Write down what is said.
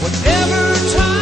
Whatever time.